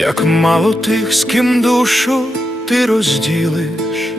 Як мало тих, з ким душу ти розділиш,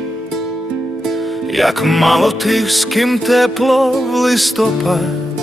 як мало тих, з ким тепло в листопад,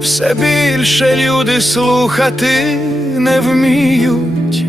все більше люди слухати не вміють,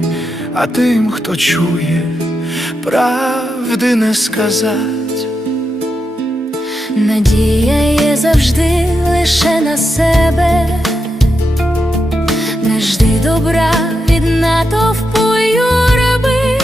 а тим, хто чує, правди не сказать. Надія є завжди лише на себе, добра від натовпу юрби,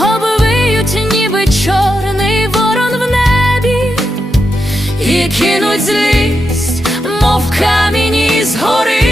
обвиють, ніби чорний ворон в небі, і кинуть злість, мов камінь із гори.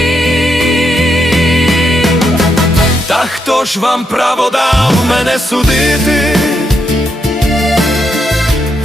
Та хто ж вам право дав мене судити?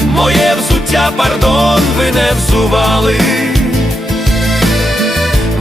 Моє взуття, пардон, ви не взували.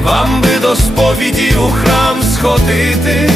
Вам би до сповіді у храм сходити.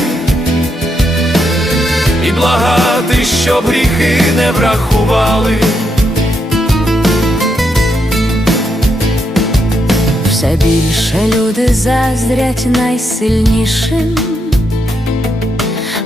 І благати, щоб гріхи не врахували. Все більше люди заздрять найсильнішим,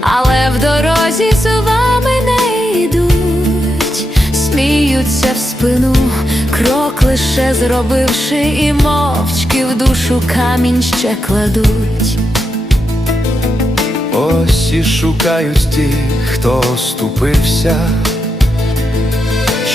але в дорозі з вами не йдуть, сміються в спину, крок лише зробивши, і мовчки камінь ще кладуть. Ось і шукають ті, хто ступився,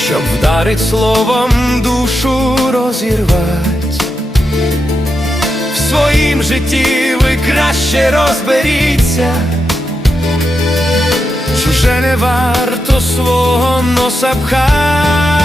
щоб вдарить словом душу розірвать. В своїм житті ви краще розберіться, чуже не варто свого носа пхать.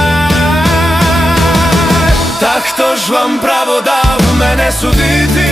Та хто ж вам право дав мене судити?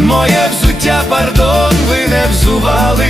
Моє взуття, пардон, ви не взували.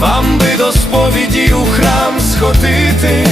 Вам би до сповіді у храм сходити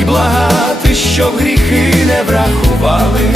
і благати, щоб гріхи не врахували.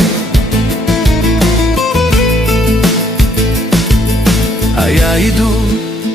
А я йду,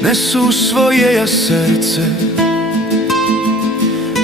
несу своє серце,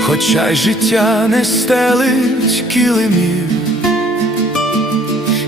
хоча й життя не стелить килимів.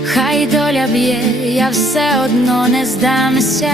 Хай доля б'є, я все одно не здамся,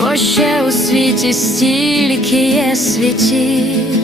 бо ще у світі стільки є світів.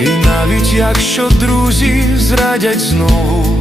І навіть якщо друзі зрадять знову,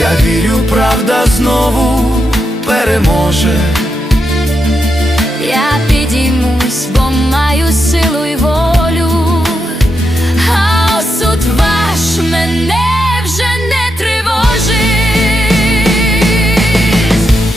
я вірю, правда знову переможе. Я підіймусь,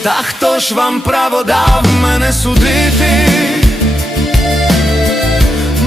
Та хто ж вам право дав мене судити?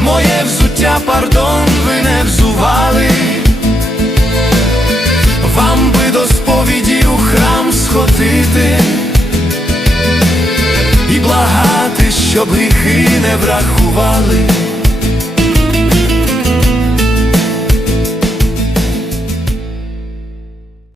Моє взуття, пардон, ви не взували. Вам би до сповіді у храм сходити і благати, щоб гріхи не врахували.